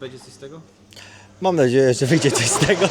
Będzie coś z tego? Mam nadzieję, że wyjdzie coś z tego.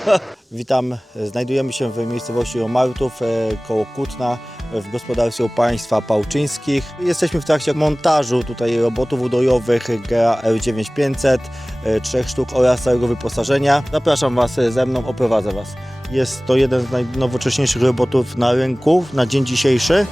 Witam, znajdujemy się w miejscowości Omartów, e, koło Kutna, w gospodarstwie państwa Pałczyńskich. Jesteśmy w trakcie montażu tutaj robotów udojowych GA R9500, e, trzech sztuk oraz całego wyposażenia. Zapraszam Was e, ze mną, oprowadzę Was. Jest to jeden z najnowocześniejszych robotów na rynku na dzień dzisiejszy.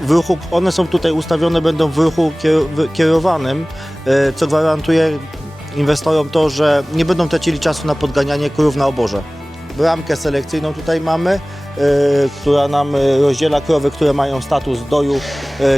W ruchu, one są tutaj ustawione, będą w ruchu kierowanym, e, co gwarantuje inwestorom to, że nie będą tracili czasu na podganianie krów na oborze. Bramkę selekcyjną tutaj mamy, e, która nam e, rozdziela krowy, które mają status doju,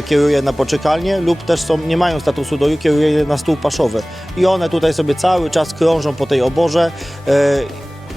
kieruje na poczekalnię lub też są, nie mają statusu doju, kieruje je na stół paszowy. I one tutaj sobie cały czas krążą po tej oborze.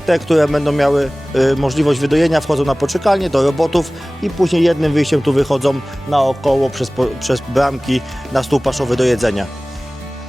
Te, które będą miały y, możliwość wydojenia, wchodzą na poczekalnię do robotów i później jednym wyjściem tu wychodzą naokoło przez, przez bramki na stół paszowy do jedzenia.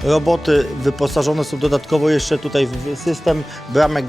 Roboty wyposażone są dodatkowo jeszcze tutaj w system bramek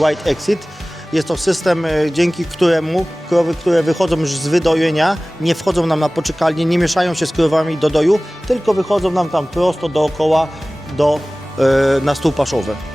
White Exit. Jest to system, y, dzięki któremu krowy, które wychodzą już z wydojenia, nie wchodzą nam na poczekalnię, nie mieszają się z krowami do doju, tylko wychodzą nam tam prosto dookoła do, y, na stół paszowy.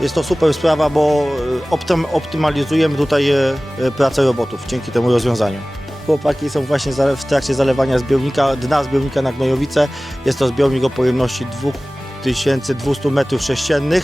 Jest to super sprawa, bo e, optym, optymalizujemy tutaj e, e, pracę robotów dzięki temu rozwiązaniu. Chłopaki są właśnie w trakcie zalewania zbiornika, dna zbiornika na Gnojowice. Jest to zbiornik o pojemności 2200 m3,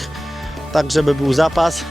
tak żeby był zapas.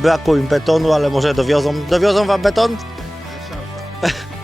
Brakło im betonu, ale może dowiozą. Dowiozą Wam beton?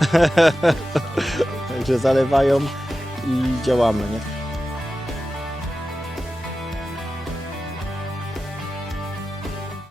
Także zalewają i działamy. Nie?